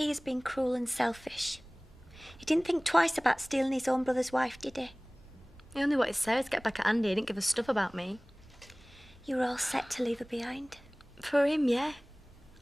He has been cruel and selfish. He didn't think twice about stealing his own brother's wife, did he? He only wanted Sarah to get back at Andy. He didn't give a stuff about me. You were all set to leave her behind. For him, yeah.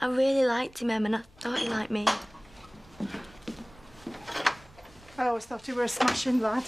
I really liked him, Em, and I thought he liked me. I always thought you were a smashing lad.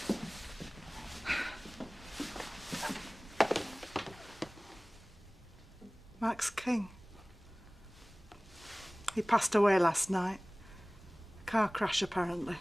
Max King. He passed away last night. Car crash, apparently.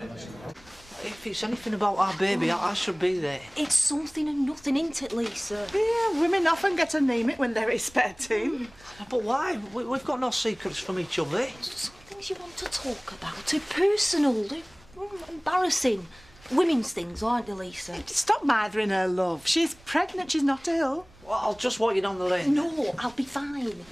If it's anything about our baby, I, I should be there. It's something and nothing, isn't it, Lisa? Yeah, women often get to name it when they're expecting. spare. But why? We, we've got no secrets from each other. Some things you want to talk about, too personal, too mm, embarrassing. Women's things, aren't they, Lisa? Stop mothering her, love. She's pregnant, she's not ill. Well, I'll just walk you down the lane. No, I'll be fine.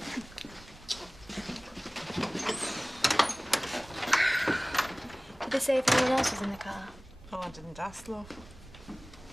Did they say if anyone else was in the car? Oh, I didn't ask, love.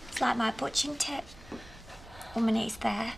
It's like my butching tip. One minute he's there,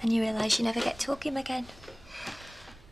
and you realise you never get to hug him again.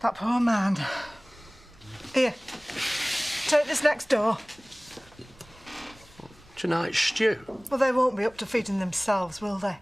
That poor man. Here, take this next door. Tonight's stew. Well, they won't be up to feeding themselves, will they?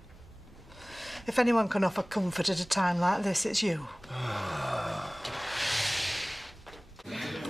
If anyone can offer comfort at a time like this, it's you.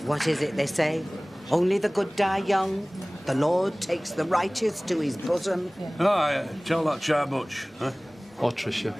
What is it they say? Only the good die young. The Lord takes the righteous to his bosom. Aye, tell that child much, huh? Or Tricia.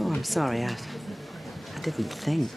Oh, I'm sorry, I, I didn't think.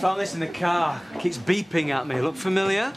Found this in the car. Keeps beeping at me. Look familiar?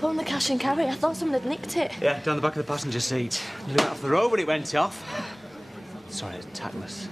Phone the cash and carry. I thought someone had nicked it. Yeah, down the back of the passenger seat. Nearly went off the road when it went off. Sorry, it's tactless.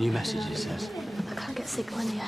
New message, it says. I can't get signal in here.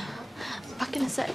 Back in a sec.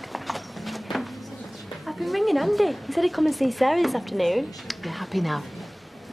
I've been ringing Andy. He said he'd come and see Sarah this afternoon. You're happy now.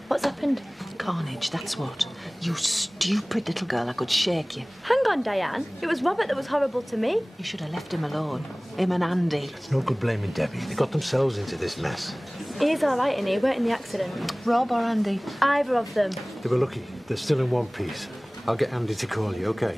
What's happened? Carnage, that's what. You stupid little girl, I could shake you. Hang on, Diane. It was Robert that was horrible to me. You should have left him alone. Him and Andy. It's no good blaming Debbie. They got themselves into this mess. He's all right, and he weren't in the accident. Rob or Andy? Either of them. They were lucky. They're still in one piece. I'll get Andy to call you, okay?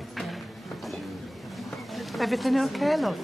Everything okay, love?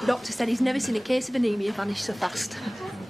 The doctor said he's never seen a case of anemia vanish so fast.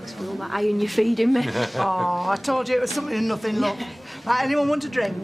It's for all that iron you're feeding me. oh, I told you it was something and nothing, love. Right, anyone want a drink?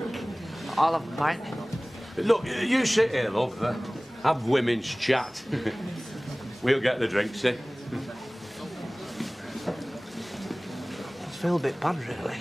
I'll have a pint. Look, you sit here, love. Uh, have women's chat. we'll get the drinks, eh? I feel a bit bad, really.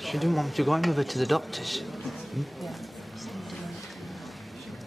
She didn't want me to go in with her to the doctors.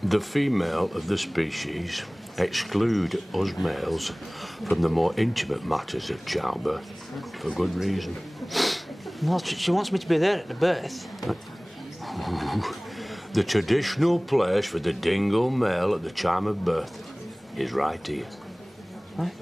The female of the species exclude us males from the more intimate matters of childbirth for good reason. Well, she she wants me to be there at the birth. The traditional place for the Dingle male at the time of birth is right here. Right?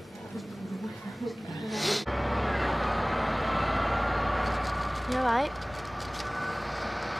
You all right?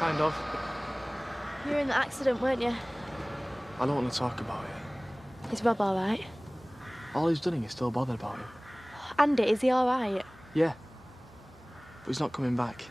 Kind of. You were in the accident, weren't you? I don't want to talk about it. Is Rob all right? All he's doing is still bothered about it. Andy, is he all right? Yeah. But he's not coming back.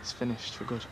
It's finished for good.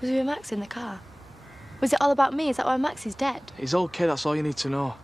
Was you with Max in the car? Was it all about me? Is that why Max is dead? He's okay, that's all you need to know.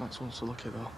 Max wants to look it though.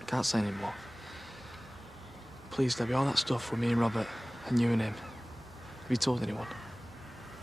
I can't say anymore. Please, Debbie, all that stuff with me and Robert and you and him. Have you told anyone?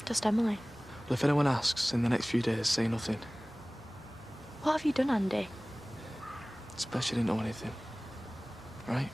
Just Emily. Well, if anyone asks in the next few days, say nothing. What have you done, Andy? It's best you didn't know anything. Right?